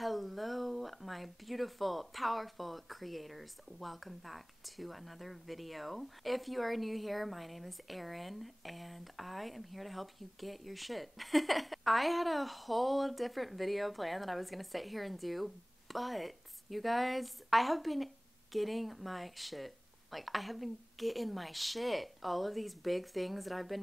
Hello, my beautiful, powerful creators. Welcome back to another video. If you are new here, my name is Erin and I am here to help you get your shit. I had a whole different video plan that I was gonna sit here and do, but you guys, I have been getting my shit. Like, I have been getting my shit. All of these big things that I've been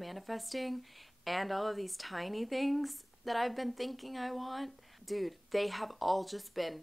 manifesting and all of these tiny things that I've been thinking I want dude, they have all just been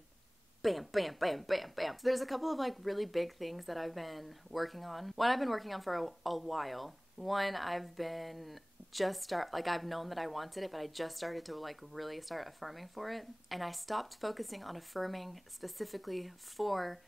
bam, bam, bam, bam, bam. So there's a couple of like really big things that I've been working on. One I've been working on for a, a while. One I've been just start like I've known that I wanted it, but I just started to like really start affirming for it. And I stopped focusing on affirming specifically for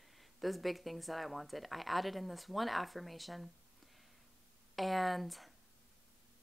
those big things that I wanted. I added in this one affirmation and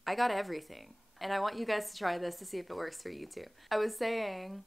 I got everything. And I want you guys to try this to see if it works for you too. I was saying,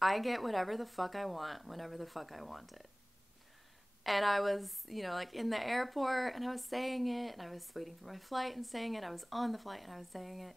I get whatever the fuck I want whenever the fuck I want it. And I was, you know, like in the airport and I was saying it and I was waiting for my flight and saying it. I was on the flight and I was saying it.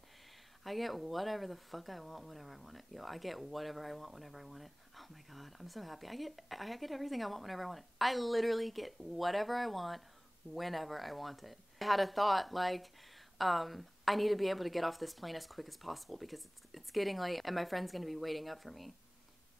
I get whatever the fuck I want whenever I want it. Yo, I get whatever I want whenever I want it. Oh my god, I'm so happy. I get I get everything I want whenever I want it. I literally get whatever I want whenever I want it. I had a thought like um, I need to be able to get off this plane as quick as possible because it's, it's getting late and my friend's going to be waiting up for me.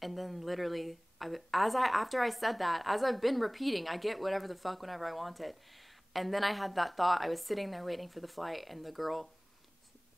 And then literally, I, as I after I said that, as I've been repeating, I get whatever the fuck whenever I want it. And then I had that thought. I was sitting there waiting for the flight, and the girl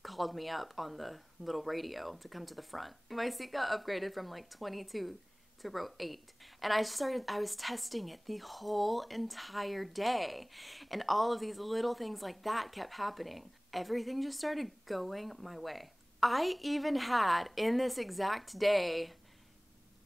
called me up on the little radio to come to the front. My seat got upgraded from like 22 to row 8. And I started I was testing it the whole entire day. And all of these little things like that kept happening everything just started going my way. I even had in this exact day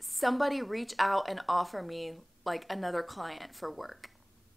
somebody reach out and offer me like another client for work.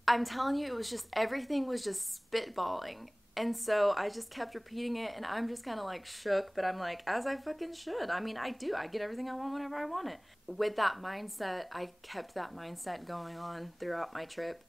I'm telling you, it was just everything was just spitballing. And so I just kept repeating it, and I'm just kind of like shook, but I'm like, as I fucking should. I mean, I do. I get everything I want whenever I want it. With that mindset, I kept that mindset going on throughout my trip,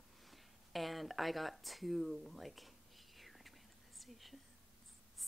and I got two like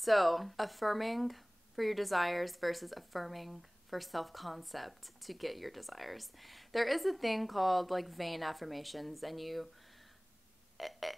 so, affirming for your desires versus affirming for self concept to get your desires. There is a thing called like vain affirmations, and you.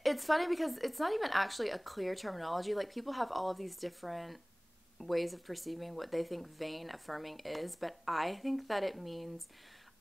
It's funny because it's not even actually a clear terminology. Like, people have all of these different ways of perceiving what they think vain affirming is, but I think that it means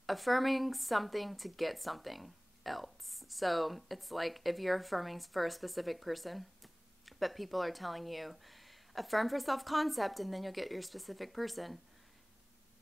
affirming something to get something else. So, it's like if you're affirming for a specific person, but people are telling you, affirm for self concept and then you'll get your specific person.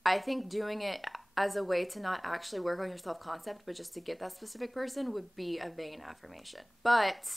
I think doing it as a way to not actually work on your self concept, but just to get that specific person would be a vain affirmation. But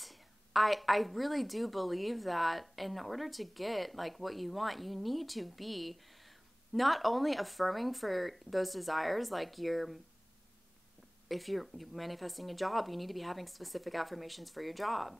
I I really do believe that in order to get like what you want, you need to be not only affirming for those desires, like you're if you're manifesting a job, you need to be having specific affirmations for your job.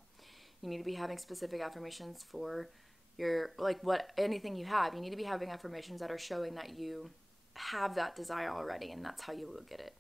You need to be having specific affirmations for your like what anything you have. You need to be having affirmations that are showing that you have that desire already and that's how you will get it.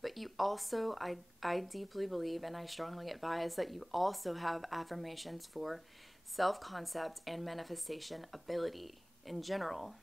But you also i i deeply believe and i strongly advise that you also have affirmations for self-concept and manifestation ability in general.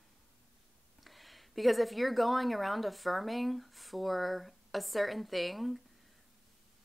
Because if you're going around affirming for a certain thing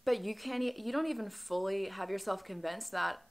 but you can't you don't even fully have yourself convinced that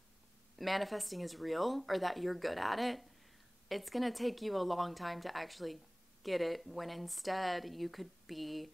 manifesting is real or that you're good at it, it's going to take you a long time to actually get it when instead you could be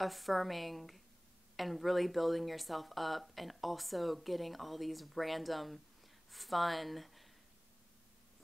affirming and really building yourself up and also getting all these random fun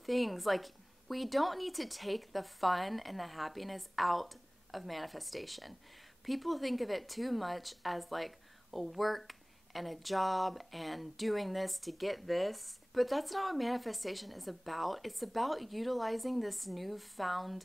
things like we don't need to take the fun and the happiness out of manifestation. People think of it too much as like a work and a job and doing this to get this. But that's not what manifestation is about. It's about utilizing this newfound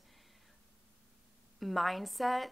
mindset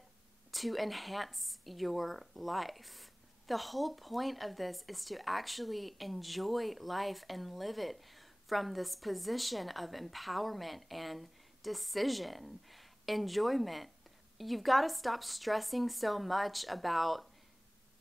to enhance your life. The whole point of this is to actually enjoy life and live it from this position of empowerment and decision, enjoyment. You've got to stop stressing so much about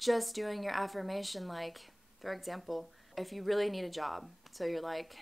just doing your affirmation, like, for example, if you really need a job, so you're like,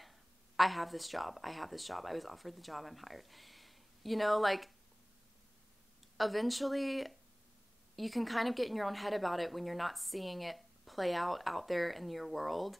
I have this job, I have this job, I was offered the job, I'm hired. You know, like, eventually you can kind of get in your own head about it when you're not seeing it play out out there in your world.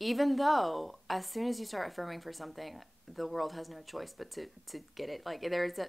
Even though as soon as you start affirming for something, the world has no choice but to to get it. Like there's a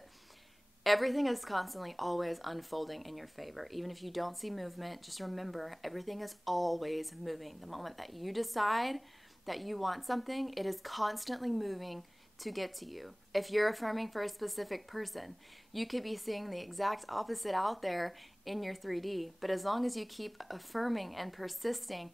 everything is constantly always unfolding in your favor. Even if you don't see movement, just remember everything is always moving. The moment that you decide that you want something, it is constantly moving to get to you. If you're affirming for a specific person, you could be seeing the exact opposite out there in your 3D. But as long as you keep affirming and persisting,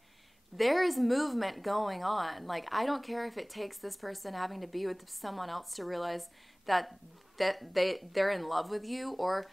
there is movement going on. Like I don't care if it takes this person having to be with someone else to realize that that they they're in love with you or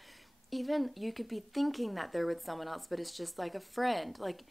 even you could be thinking that they're with someone else but it's just like a friend. Like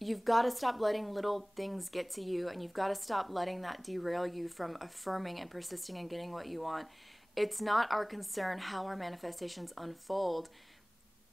you've got to stop letting little things get to you and you've got to stop letting that derail you from affirming and persisting and getting what you want. It's not our concern how our manifestations unfold.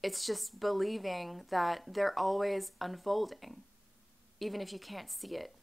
It's just believing that they're always unfolding, even if you can't see it.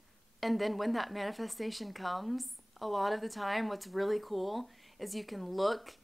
And then when that manifestation comes, a lot of the time, what's really cool is you can look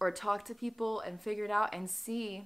or talk to people and figure it out and see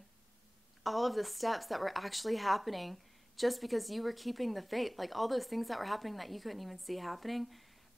all of the steps that were actually happening just because you were keeping the faith. Like all those things that were happening that you couldn't even see happening,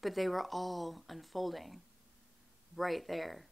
but they were all unfolding right there.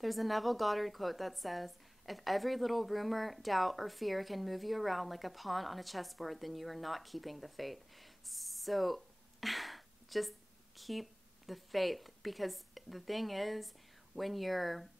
There's a Neville Goddard quote that says, If every little rumor, doubt, or fear can move you around like a pawn on a chessboard, then you are not keeping the faith. So just keep the faith because the thing is when you're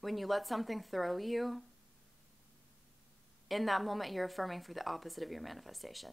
when you let something throw you in that moment, you're affirming for the opposite of your manifestation.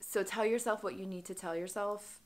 So tell yourself what you need to tell yourself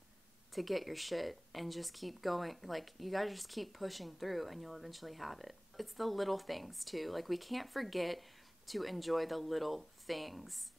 to get your shit and just keep going. Like, you gotta just keep pushing through and you'll eventually have it. It's the little things too. Like, we can't forget to enjoy the little things.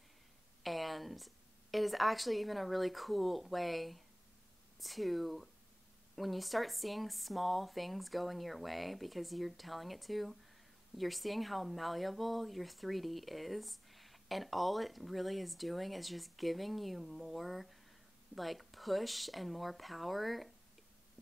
And it is actually even a really cool way to, when you start seeing small things going your way because you're telling it to, you're seeing how malleable your 3D is. And all it really is doing is just giving you more like push and more power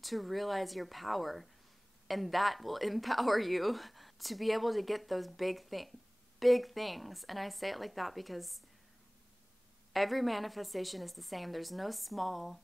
to realize your power. And that will empower you to be able to get those big thing big things. And I say it like that because every manifestation is the same. There's no small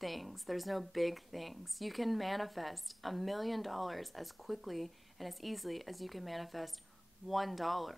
things. There's no big things. You can manifest a million dollars as quickly and as easily as you can manifest $1.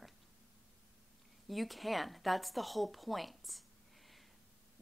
You can. That's the whole point.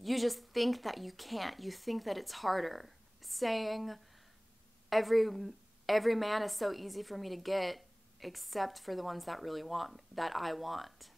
You just think that you can't. You think that it's harder. Saying every every man is so easy for me to get except for the ones that really want that I want.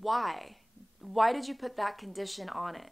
Why? Why did you put that condition on it?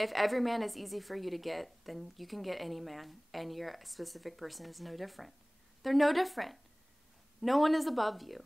If every man is easy for you to get, then you can get any man, and your specific person is no different. They're no different. No one is above you.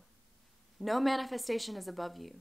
No manifestation is above you.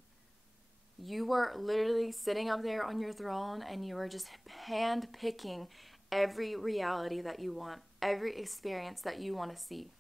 You were literally sitting up there on your throne and you were just hand picking every reality that you want, every experience that you want to see.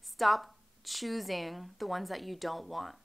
Stop choosing the ones that you don't want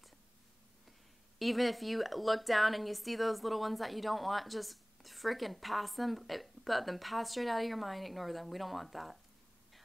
even if you look down and you see those little ones that you don't want, just freaking pass them, eh, put them pass straight out of your mind, ignore them. We don't want that.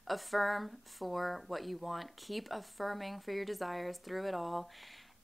Affirm for what you want. Keep affirming for your desires through it all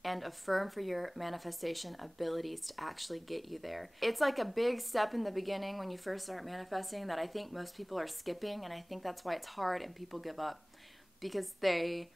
and affirm for your manifestation abilities to actually get you there. It's like a big step in the beginning when you first start manifesting that I think most people are skipping, and I think that's why it's hard and people give up because they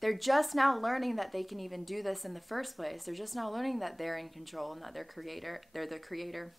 they're just now learning that they can even do this in the first place. They're just now learning that they're in control and that they're creator, they're the creator.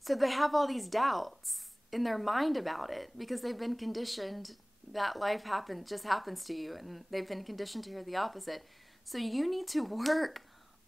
So they have all these doubts in their mind about it because they've been conditioned that life happens just happens to you and they've been conditioned to hear the opposite. So you need to work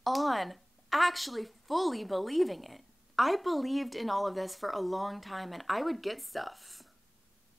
on actually fully believing it. I believed in all of this for a long time and I would get stuff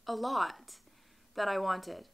a lot that I wanted.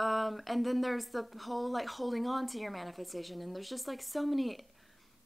Um, and then there's the whole like holding on to your manifestation, and there's just like so many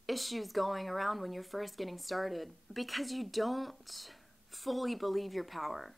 issues going around when you're first getting started because you don't fully believe your power.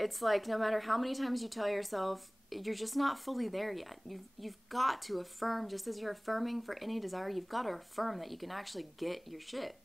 It's like no matter how many times you tell yourself you're just not fully there yet. You've you've got to affirm just as you're affirming for any desire, you've got to affirm that you can actually get your shit.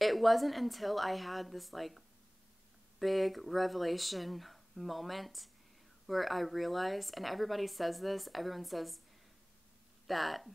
It wasn't until I had this like big revelation moment where I realized, and everybody says this, everyone says that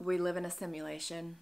we live in a simulation.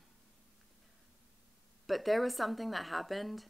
But there was something that happened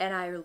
and I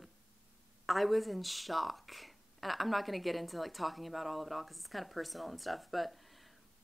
I was in shock. And I'm not going to get into like talking about all of it all cuz it's kind of personal and stuff, but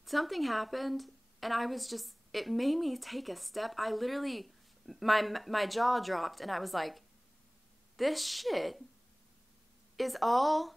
something happened and I was just it made me take a step. I literally my my jaw dropped and I was like this shit is all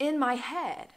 in my head.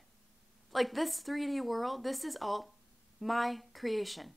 Like this 3D world, this is all my creation.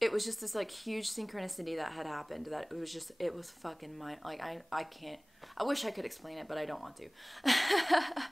It was just this like huge synchronicity that had happened that it was just it was fucking my like I I can't I wish I could explain it but I don't want to.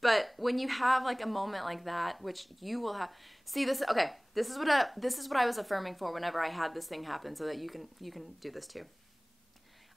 but when you have like a moment like that which you will have see this okay, this is what I, this is what I was affirming for whenever I had this thing happen so that you can you can do this too.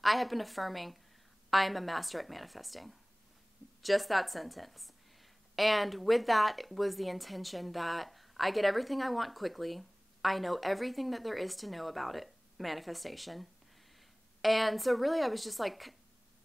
I have been affirming I am a master at manifesting. Just that sentence. And with that was the intention that I get everything I want quickly. I know everything that there is to know about it, manifestation. And so, really, I was just like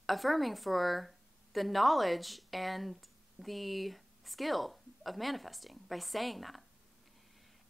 affirming for the knowledge and the skill of manifesting by saying that.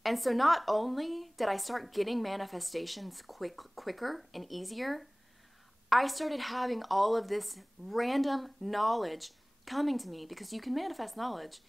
And so, not only did I start getting manifestations quick, quicker and easier, I started having all of this random knowledge coming to me because you can manifest knowledge.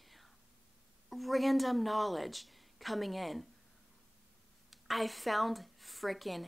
Random knowledge coming in. I found freaking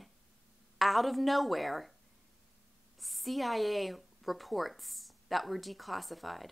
out of nowhere CIA reports that were declassified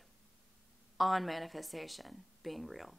on manifestation being real.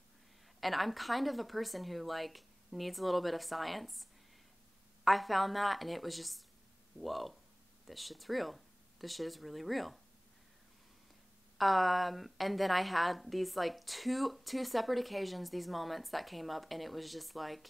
And I'm kind of a person who like needs a little bit of science. I found that and it was just whoa, this shit's real. This shit is really real. Um, and then I had these like two two separate occasions, these moments that came up, and it was just like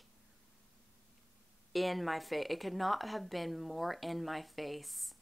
in my face. It could not have been more in my face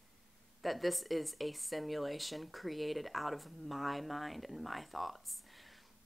that this is a simulation created out of my mind and my thoughts.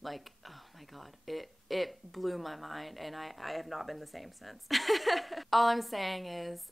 Like, oh my god, it it blew my mind, and I I have not been the same since. All I'm saying is,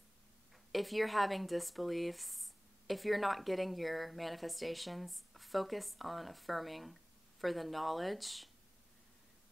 if you're having disbeliefs, if you're not getting your manifestations focus on affirming for the knowledge,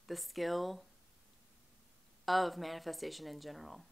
the skill of manifestation in general.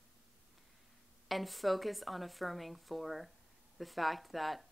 And focus on affirming for the fact that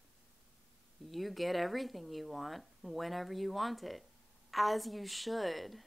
you get everything you want whenever you want it, as you should.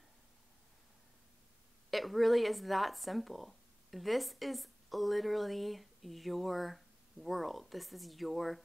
It really is that simple. This is literally your world. This is your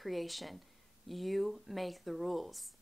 creation. You make the rules.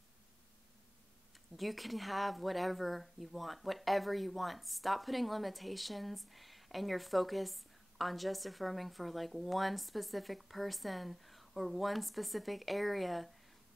You can have whatever you want, whatever you want. Stop putting limitations and your focus on just affirming for like one specific person or one specific area.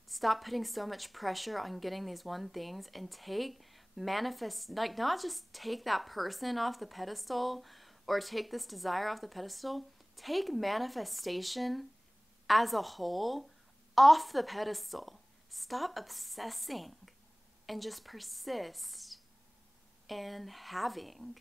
Stop putting so much pressure on getting these one things and take manifest like not just take that person off the pedestal or take this desire off the pedestal. Take manifestation as a whole off the pedestal. Stop obsessing and just persist in having.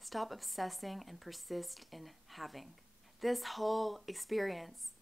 Stop obsessing and persist in having. This whole experience,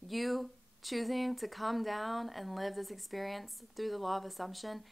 you choosing to come down and live this experience through the law of assumption,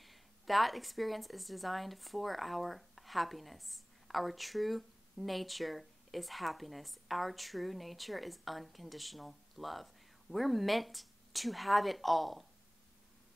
that experience is designed for our happiness. Our true nature is happiness. Our true nature is unconditional love. We're meant to have it all.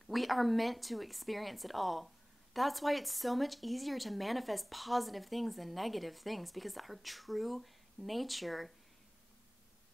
We are meant to experience it all. That's why it's so much easier to manifest positive things than negative things because our true nature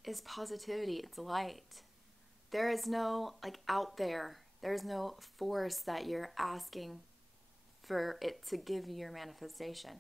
is positivity, it's light. There is no like out there, there's no force that you're asking for it to give you your manifestation.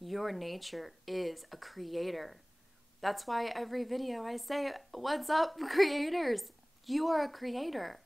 Your nature is a creator. That's why every video I say, What's up, creators? You are a creator.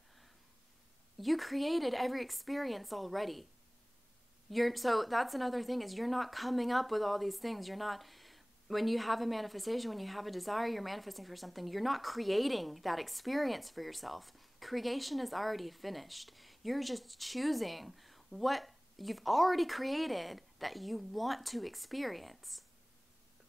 You created every experience already. You're so that's another thing is you're not coming up with all these things. You're not when you have a manifestation, when you have a desire, you're manifesting for something. You're not creating that experience for yourself. Creation is already finished. You're just choosing what you've already created that you want to experience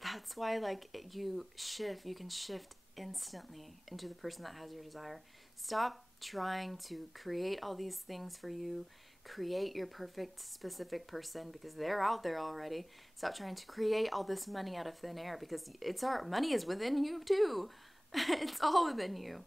that's why like you shift you can shift instantly into the person that has your desire. Stop trying to create all these things for you, create your perfect specific person because they're out there already. Stop trying to create all this money out of thin air because it's our money is within you too. it's all within you.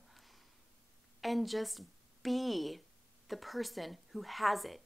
And just be the person who has it.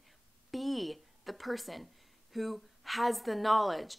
Be the person who has the knowledge.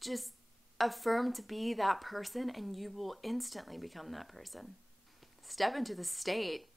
Just affirm to be that person and you will instantly become that person. Step into the state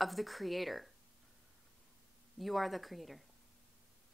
of the creator. You are the creator,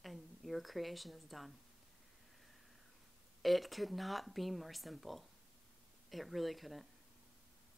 and your creation is done. It could not be more simple. It really couldn't.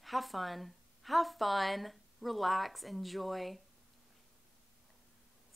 Have fun. Have fun. Relax. Enjoy.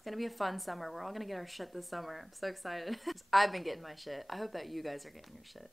To be a fun summer. We're all to get our shit this summer. I'm so excited. I've been getting my shit. I hope that you guys are getting your shit.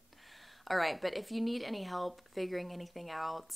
All right, but if you need any help figuring anything out,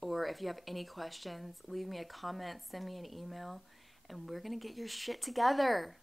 or if you have any questions, leave me a comment, send me an email, and we're gonna get your shit together.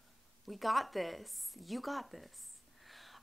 We got this. You got this.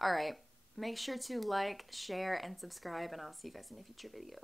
All right, make sure to like, share, and subscribe, and I'll see you guys in a future video.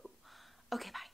Okay, bye.